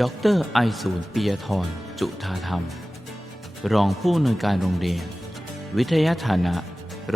ดรไอศูนย์ปิยธรจุธาธรรม รองผู้อำนวยการโรงเรียน วิทยาฐานะ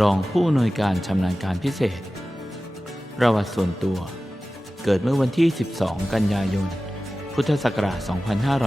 รองผู้อำนวยการชำนาญการพิเศษ ประวัติส่วนตัว เกิดเมื่อวันที่ 12 กันยายน พุทธศักราช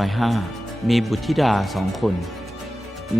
2505 มีบุตรธิดาสองคน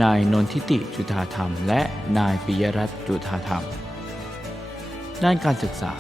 นายนนทิติจุธาธรรม และนายปิยรัตน์จุธาธรรม ด้านการศึกษา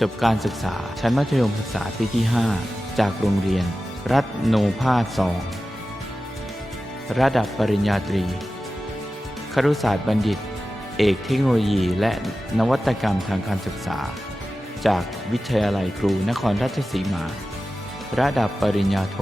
จบการศึกษาชั้นมัธยมศึกษาปีที่ 5 จากโรงเรียน รัตโนภาสสองระดับปริญญาตรี ครุศาสตร์บัณฑิต เอกเทคโนโลยีและนวัตกรรมทางการศึกษา จากวิทยาลัยครูนครราชสีมา ระดับปริญญาโท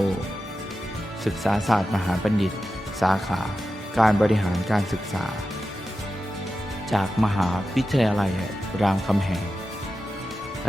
ศึกษาศาสตร์มหาบัณฑิต สาขา การบริหารการศึกษา จากมหาวิทยาลัยรามคำแหง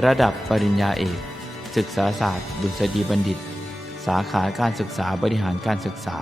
ระดับปริญญาเอก ศึกษาศาสตร์ ดุษฎีบัณฑิต สาขาการศึกษาบริหารการศึกษา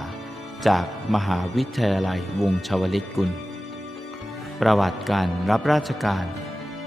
จากมหาวิทยาลัยวงชวลิตกุล ประวัติการรับราชการ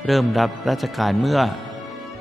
เริ่มรับราชการเมื่อ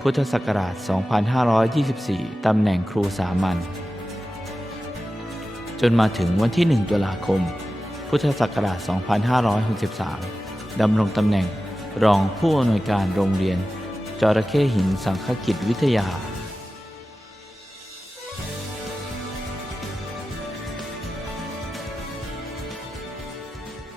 พุทธศักราช 2524 ตำแหน่งครูสามัญจนมาถึงวันที่ 1 ตุลาคม พุทธศักราช 2563 ดำรงตำแหน่งรองผู้อำนวยการโรงเรียน จระเข้หินสังคกิจวิทยา